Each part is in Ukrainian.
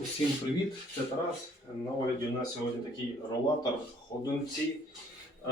Усім привіт! Це Тарас. На огляді у нас сьогодні такий ролатор ходунці е,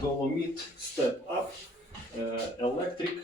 Dolomit Step Up е, Electric.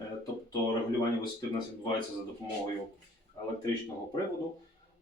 Е, Тобто регулювання висоти у нас відбувається за допомогою електричного приводу.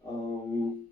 Ем,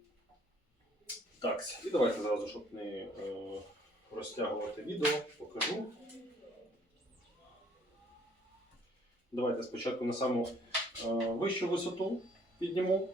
Так, і давайте зразу, щоб не е, розтягувати відео, покажу. Давайте спочатку на саму е, вищу висоту підніму.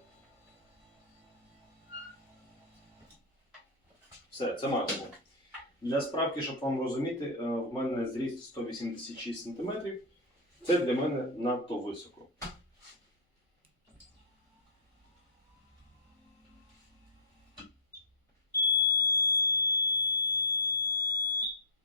Все, це максимум. Для справки, щоб вам розуміти, е, в мене зріст 186 см. Це для мене надто високо.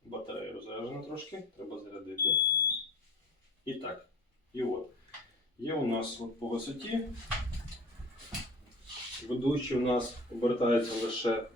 Батарея розряджена трошки, треба зарядити. І так. І от. Є у нас от по висоті. Ведучі у нас обертаються лише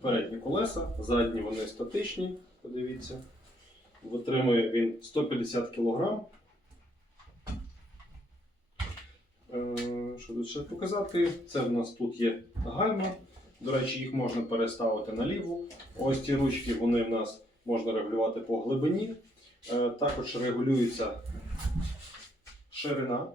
передні колеса, задні вони статичні, подивіться. Витримує він 150 кг. Е, що тут ще показати? Це в нас тут є гальма. До речі, їх можна переставити на ліву. Ось ці ручки вони в нас можна регулювати по глибині. Е, також регулюється ширина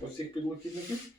ось цих підлокітників.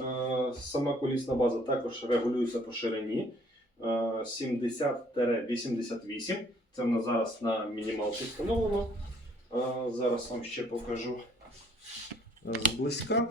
Е, Сама колісна база також регулюється по ширині е, 70-88. Це в нас зараз на мінімалці встановлено. Зараз вам ще покажу зблизька.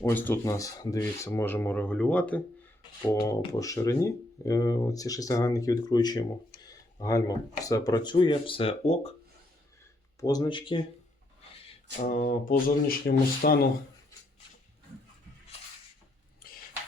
Ось тут у нас, дивіться, можемо регулювати по, по ширині. Е, Оці шестигранники відкручуємо. Гальма все працює, все ок. Позначки. По зовнішньому стану.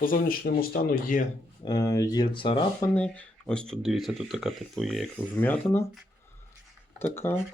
По зовнішньому стану є, е, є царапини. Ось тут дивіться, тут така типу є як вм'ятина. Така.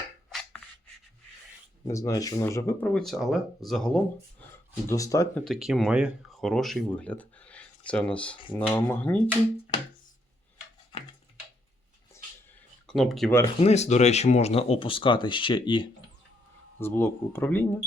Не знаю, чи вона вже виправиться, але загалом достатньо таки має хороший вигляд. Це у нас на магніті. Кнопки вверх-вниз. До речі, можна опускати ще і з блоку управління.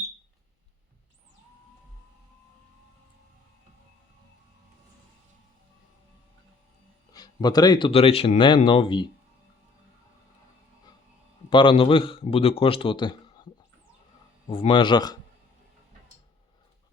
Батареї тут, до речі, не нові. Пара нових буде коштувати в межах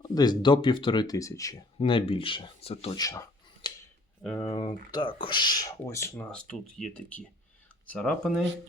десь до півтори тисячі, не більше, це точно. Е, також ось у нас тут є такі царапини.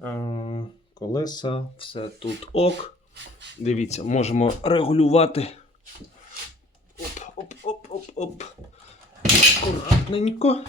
Е, колеса, все тут ок. Дивіться, можемо регулювати. Оп-оп-оп-оп-оп. Акуратненько.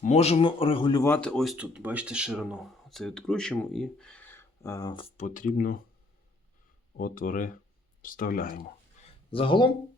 Можемо регулювати ось тут, бачите, ширину. Це відкручуємо і е, в потрібну отвори вставляємо. Загалом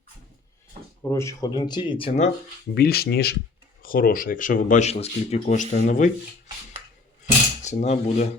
хороші ходунці і ціна більш ніж хороша. Якщо ви бачили, скільки коштує новий, ціна буде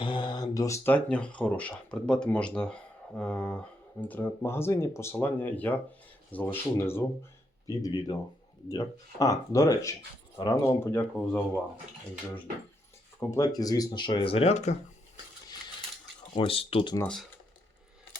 е, достатньо хороша. Придбати можна е, в інтернет-магазині. Посилання я залишу внизу під відео. Дя- А, до речі, рано вам подякував за увагу. Як завжди. В комплекті, звісно, що є зарядка. Ось тут у нас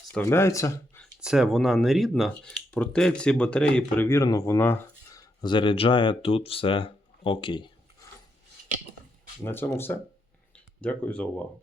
вставляється. Це вона не рідна, проте ці батареї перевірено, вона заряджає тут все окей. На цьому все. Дякую за увагу.